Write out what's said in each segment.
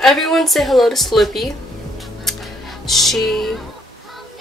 Everyone say hello to Slippy. She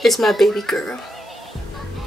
is my baby girl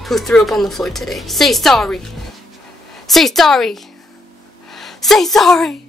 who threw up on the floor today. Say sorry. Say sorry. Say sorry.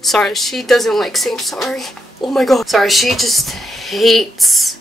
Sorry, she doesn't like saying sorry. Oh my god. Sorry, she just hates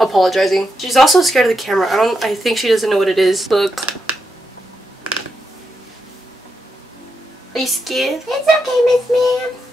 apologizing. She's also scared of the camera. I don't I think she doesn't know what it is. Look. Are you scared? It's okay, Miss Ma'am.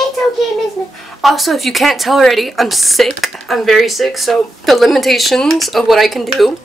It's okay, Miss. Also, if you can't tell already, I'm sick. I'm very sick, so the limitations of what I can do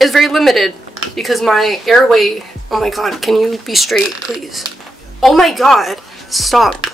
is very limited because my airway, oh my god, can you be straight, please? Oh my god, stop.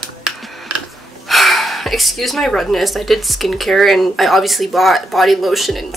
Excuse my redness, I did skincare and I obviously bought body lotion in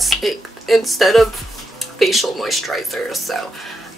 instead of facial moisturizer, so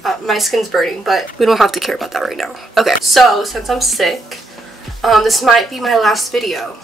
uh, my skin's burning, but we don't have to care about that right now. Okay, so since I'm sick, um, this might be my last video.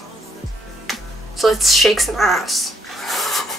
So let's shake some ass.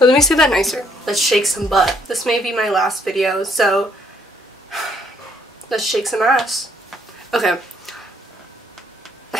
let me say that nicer. Let's shake some butt. This may be my last video, so let's shake some ass. Okay.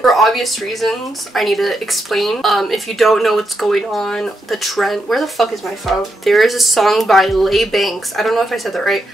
For obvious reasons, I need to explain. Um, if you don't know what's going on, the trend. Where the fuck is my phone? There is a song by Lay Banks. I don't know if I said that right.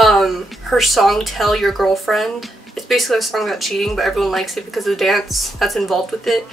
Um, her song Tell Your Girlfriend it's basically a song about cheating, but everyone likes it because of the dance that's involved with it.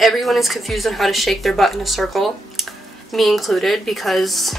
Everyone is confused on how to shake their butt in a circle, me included, because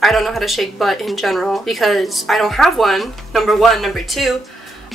I don't know how to shake butt in general because I don't have one, number one. Number two,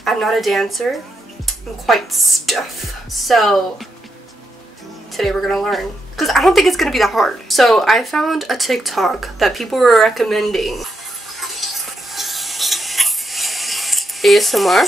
I'm not a dancer. I'm quite stiff. So, today we're gonna learn. Because I don't think it's gonna be that hard. So, I found a TikTok that people were recommending ASMR.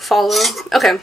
Follow. Okay.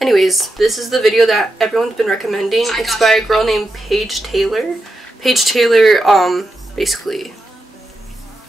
Anyways, this is the video that everyone's been recommending. It's by a girl named Paige Taylor. Paige Taylor, um, basically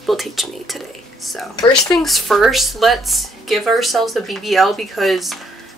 will teach me today. So, first things first, let's give ourselves a BBL because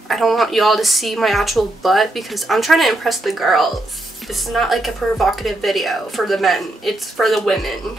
I don't want y'all to see my actual butt because I'm trying to impress the girls. This is not like a provocative video for the men. It's for the women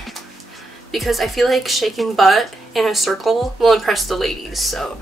because I feel like shaking butt in a circle will impress the ladies. So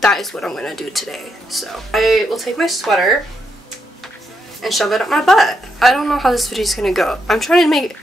that is what I'm to do today. So I will take my sweater and shove it up my butt. I don't know how this video is to go. I'm trying to make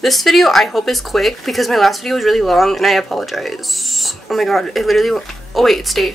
this video I hope is quick because my last video was really long and I apologize. Oh my god, it literally Oh wait, it stayed.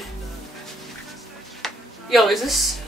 Yo, is this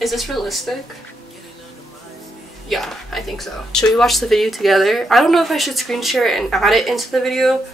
is this realistic? Yeah, I think so. Should we watch the video together? I don't know if I should screen share it and add it into the video,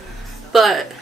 but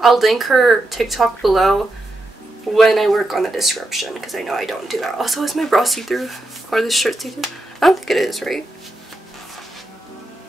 I'll link her TikTok below when I work on the description because I know I don't do that. Also, is my bra see-through? Or this shirt see-through? I don't think it is, right?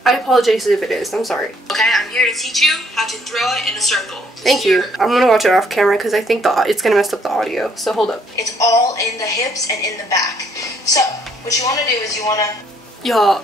I apologize if it is. I'm sorry. Okay, I'm here to teach you how to throw it in a circle. Thank you. I'm gonna watch it off camera because I think the it's gonna mess up the audio. So hold up. It's all in the hips and in the back. So what you want to do is you want to Y'all,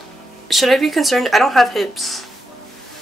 should I be concerned? I don't have hips.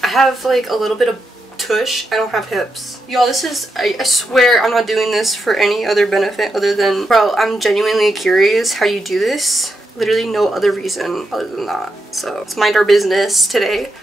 I have like a little bit of tush. I don't have hips. Y'all, this is, I, I, swear I'm not doing this for any other benefit other than, bro, I'm genuinely curious how you do this. Literally no other reason other than that. So let's mind our business today.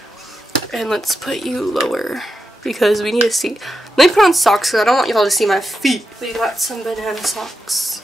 And let's put you lower because we need to see. Let me put on socks because I don't want y'all to see my feet. We got some banana socks.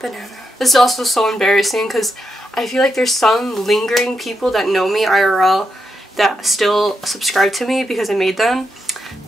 Banana. This is also so embarrassing because I feel like there's some lingering people that know me IRL that still subscribe to me because I made them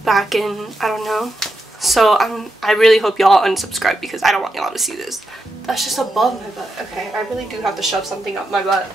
back in, I don't know. So I'm, I really hope y'all unsubscribe because I don't want y'all to see this. That's just above my butt. Okay, I really do have to shove something up my butt.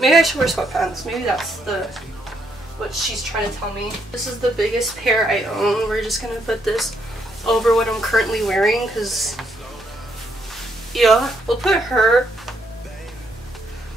Maybe I should wear sweatpants. Maybe that's the what she's trying to tell me. This is the biggest pair I own. We're just gonna put this over what I'm currently wearing because yeah, we'll put her,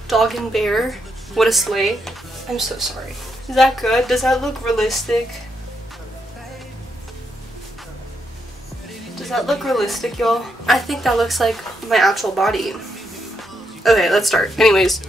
dog and bear. What a sleigh. I'm so sorry. Is that good? Does that look realistic? Does that look realistic, y'all? I think that looks like my actual body. Okay, let's start. Anyways.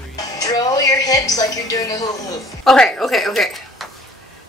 Throw your hips like you're doing a hula hoop. Okay, okay, okay.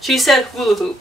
She said hula hoop.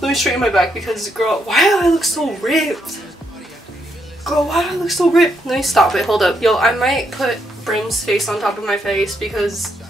Let me straighten my back because, girl, why do I look so ripped? Girl, why do I look so ripped? Let me stop it. Hold up. Yo, I might put Brim's face on top of my face because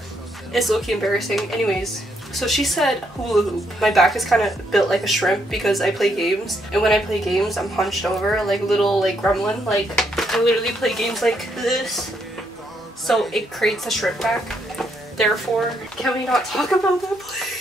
it's looking embarrassing. Anyways, so she said hula hoop. My back is kind of built like a shrimp because I play games. And when I play games, I'm hunched over like little like gremlin. Like I literally play games like this. So it creates a shrimp back. Therefore, can we not talk about that please?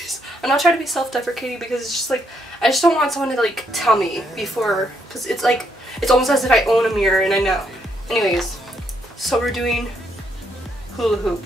I'm not trying to be self-deprecating because it's just like, I just don't want someone to like tell me before, because it's like, it's almost as if I own a mirror and I know. Anyways, so we're doing hula hoop.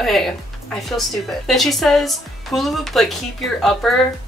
Okay, I feel stupid. Then she says, hula hoop, but keep your upper,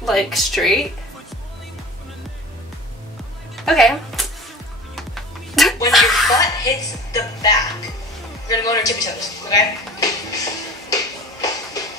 like, straight. Okay. When your butt hits the back, you're gonna go on your tippy toes, okay?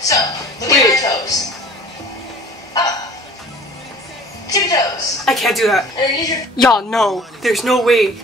So, look at your Wait. toes. Up. Tippy toes. I can't do that. And then use your Y'all, no. There's no way.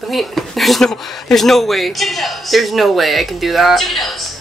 Let me, there's no, there's no way. tippy toes. There's no way I can do that. tippy toes.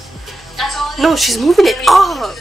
That's all it is. No, she's moving it And when you go up.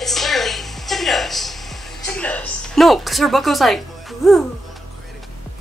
It's literally tippy toes. Tippy toes. No, because her butt goes like, woo,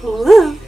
woo.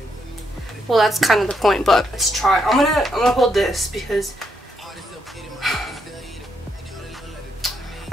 Well, that's kind of the point, but let's try. I'm gonna, I'm gonna hold this because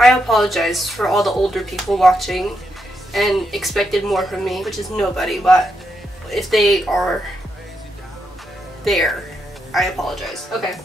I apologize for all the older people watching and expected more from me, which is nobody, but if they are there, I apologize. Okay,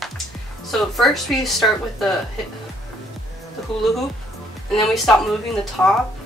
so first we start with the hip, the hula hoop, and then we stop moving the top,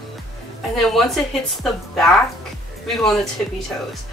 and then once it hits the back, we go on the tippy toes.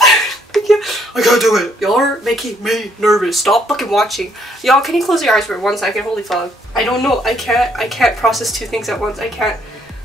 I can't, I can't do it. Y'all are making me nervous. Stop fucking watching. Y'all, can you close your eyes for one second? Holy fuck. I don't know. I can't. I can't process two things at once. I can't.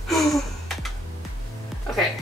okay.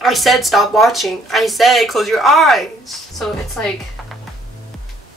I said stop watching. I said close your eyes. So it's like,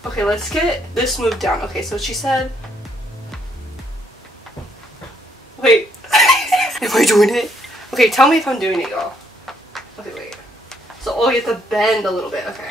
okay, let's get this moved down. Okay, so she said, wait, am I doing it? Okay, tell me if I'm doing it, y'all. Okay, wait. So oh, you have to bend a little bit. Okay.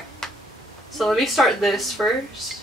So let me start this first.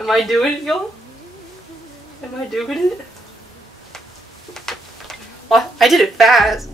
Am I doing it, y'all? Am I doing it? What? I did it fast.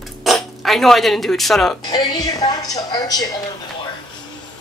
I know I didn't do it. Shut up. And then use your back to arch it a little bit more.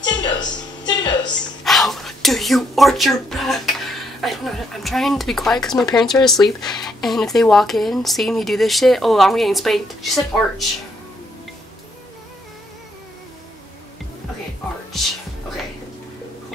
Toes. Tippy. How do you arch your back? I don't know. I'm trying to be quiet because my parents are asleep, and if they walk in, see me do this shit, oh, I'm getting spanked. She said arch.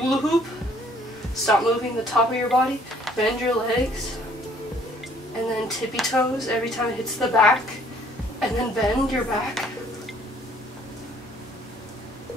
Hula hoop. Stop moving the top of your body. Bend your legs. And then tippy toes every time it hits the back. And then bend your back.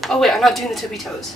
Oh wait, I'm not doing the tippy toes.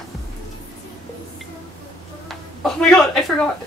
Oh my god, I forgot.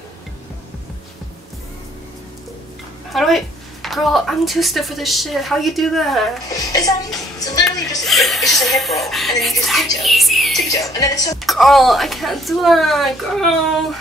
How do I... Girl, I'm too stiff for this shit. How you do that? It's that easy. It's literally just it's just a hip roll, and then you just tiptoe, tiptoe, and then it's so. Girl, I can't do that. Girl.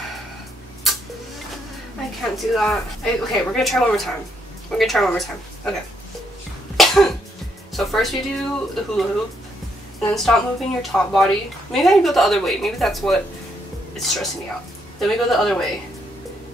I can't do that. I, okay, we're gonna try one more time. We're gonna try one more time. Okay. so first we do the hula hoop, and then stop moving your top body. Maybe I can go the other way. Maybe that's what is stressing me out. Then we go the other way.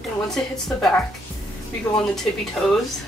And once it hits the back, we go on the tippy toes.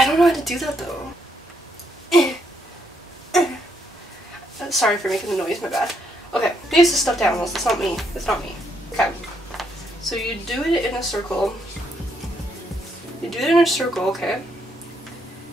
I don't know how to do that though. Sorry for making the noise, my bad. Okay, these are stuffed animals. It's not me. It's not me. Okay. So you do it in a circle. You do it in a circle, okay?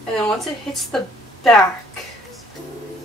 And then once it hits the back,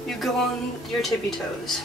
you go on your tippy toes.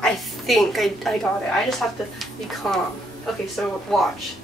I think I, I got it. I just have to be calm. Okay, so watch.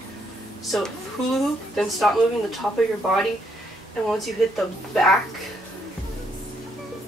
So hula then stop moving the top of your body, and once you hit the back,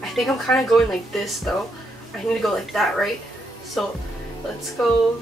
I think I'm kind of going like this though. I need to go like that, right? So let's go.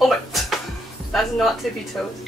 Oh my, that's not tippy toes.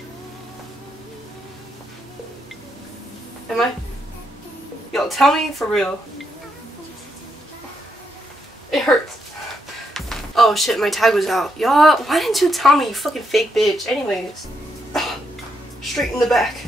Am I? Yo, tell me for real. It hurts. Oh shit, my tag was out. Y'all, why didn't you tell me, you fucking fake bitch? Anyways. Ugh. Straight in the back.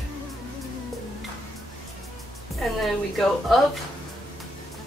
And then we go up,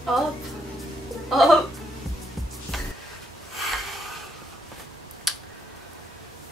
up, up.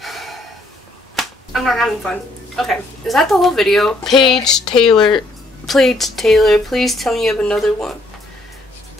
I'm not having fun. Okay, is that the whole video? Paige Taylor, Paige Taylor, please tell me you have another one.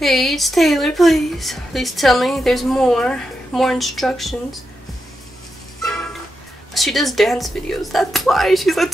Paige Taylor, please. Please tell me there's more, more instructions. She does dance videos. That's why she's a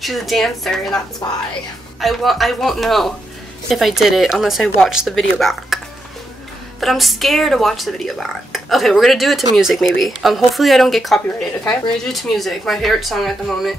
she's a dancer. That's why. I won't I won't know if I did it unless I watch the video back. But I'm scared to watch the video back. Okay, we're gonna do it to music maybe. Um, hopefully I don't get copyrighted. Okay, we're gonna do it to music. My favorite song at the moment.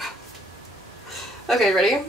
okay, ready?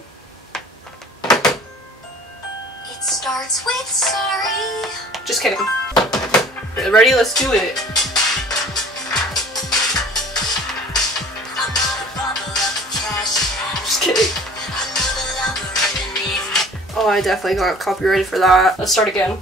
Starts with sorry. Just kidding. Ready? Let's do it. Just kidding. Oh, I definitely got copyrighted for that. Let's start again.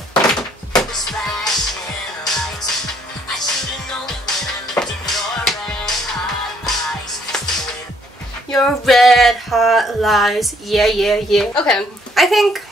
Your red hot lies. Yeah, yeah, yeah. Okay, I think,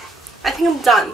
I think I'm done.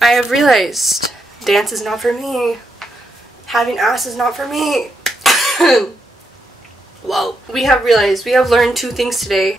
I have realized dance is not for me. Having ass is not for me. well, we have realized, we have learned two things today.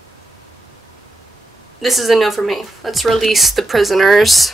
This is a no for me. Let's release the prisoners.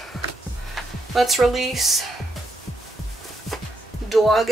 Let's release dog.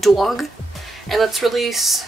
Dog. And let's release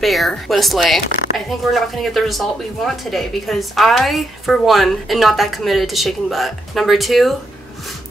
bear. What a sleigh. I think we're not gonna get the result we want today because I, for one, am not that committed to shaking butt. Number two,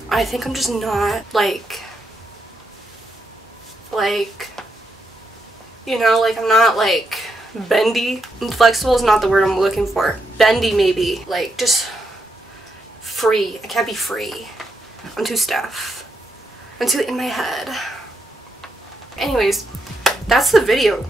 I think I'm just not like, like, you know, like I'm not like bendy. Flexible is not the word I'm looking for. Bendy maybe. Like just free. I can't be free. I'm too stiff. I'm too in my head. Anyways, that's the video.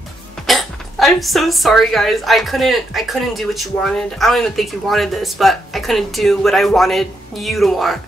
I'm so sorry guys. I couldn't I couldn't do what you wanted. I don't even think you wanted this, but I couldn't do what I wanted you to want.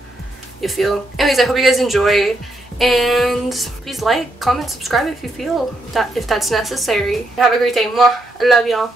You feel? Anyways, I hope you guys enjoyed. And please like, comment, subscribe if you feel that if that's necessary. Have a great day. Mwah. I love y'all.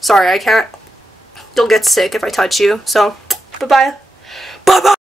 Sorry, I can't. You'll get sick if I touch you. So, bye-bye. Bye-bye!